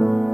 Amen.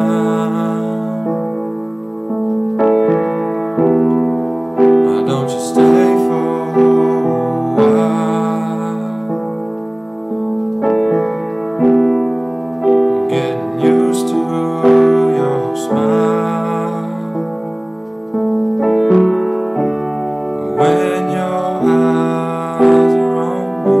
when your eyes are on me.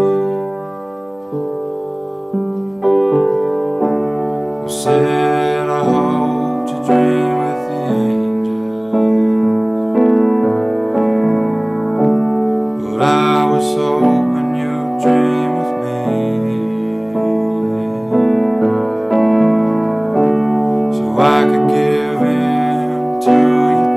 You say.